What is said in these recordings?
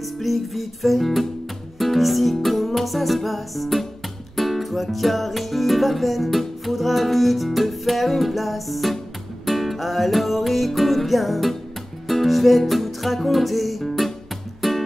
vite fait. Ici, comment ça se passe Toi qui arrives à peine, faudra vite te faire une place. Alors écoute bien, je vais tout te raconter.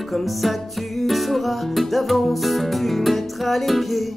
Comme ça tu sauras d'avance où tu mettras les pieds.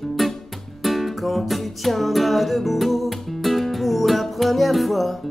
Quand tu tiendras debout pour la première fois,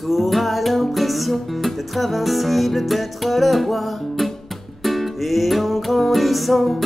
t'auras l'impression d'être invincible, d'être le roi. Et en grandissant,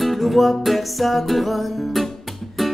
le roi perd sa couronne.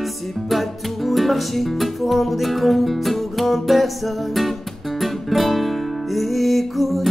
C'est pas tout de marcher, faut rendre des comptes aux grandes personnes. Écoute,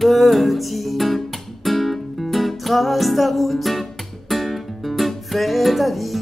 petit, trace ta route, fais ta vie.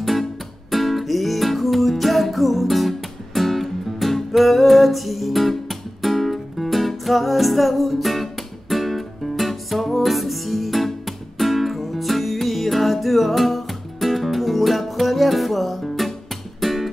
Écoute, qu'écoute, petit, trace ta route Quand tu iras dehors pour la première fois,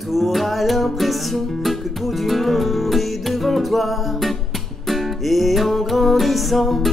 t'auras l'impression que le bout du monde est devant toi. Et en grandissant,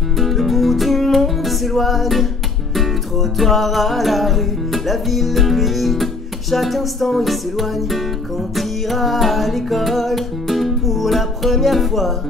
le bout du monde s'éloigne. Du trottoir à la rue, la ville, le chaque instant il s'éloigne. Quand t'iras à l'école pour la première fois,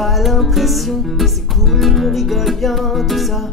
t'auras l'impression c'est cool, qu'on rigole bien, tout ça.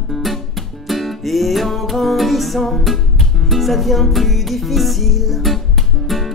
Et en grandissant, ça devient plus difficile.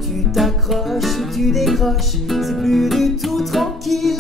Tu t'accroches ou tu décroches, c'est plus du tout tranquille.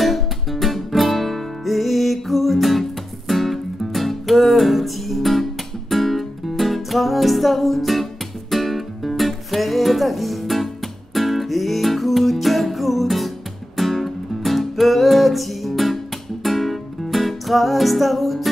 Écoute, petit, trace ta route, fais ta vie. Trace ta route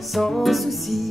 sans souci.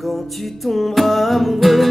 Quand tu tomberas amoureux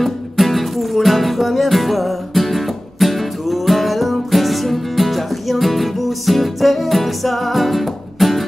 première fois, t'auras l'impression qu'il n'y a rien de plus beau sur terre que ça.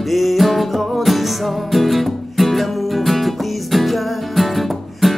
Et en grandissant, l'amour te brise le cœur.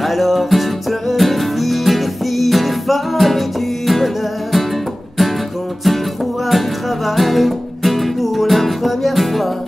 Alors tu te méfies des filles, des femmes et du bonheur. Quand tu trouveras du travail pour la première fois,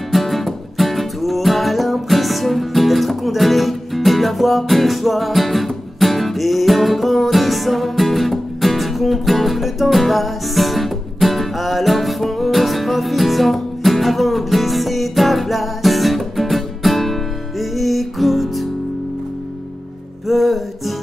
T'auras l'impression d'être condamné et d'avoir plus le. Et en grandissant, comprends que le temps passe. Alors fonce, profites-en avant de laisser ta place. Écoute, petit,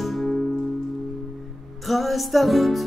trace ta route,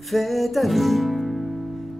fais ta vie.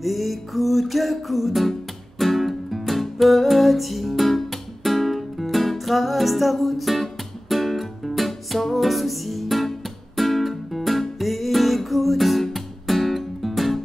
Écoute que coûte petit, trace ta route sans souci.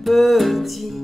Petit,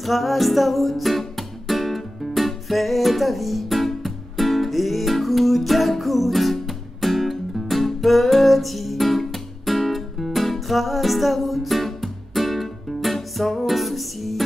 trace ta route, fais ta vie. Écoute, écoute, petit, trace ta route sans souci.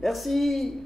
Merci.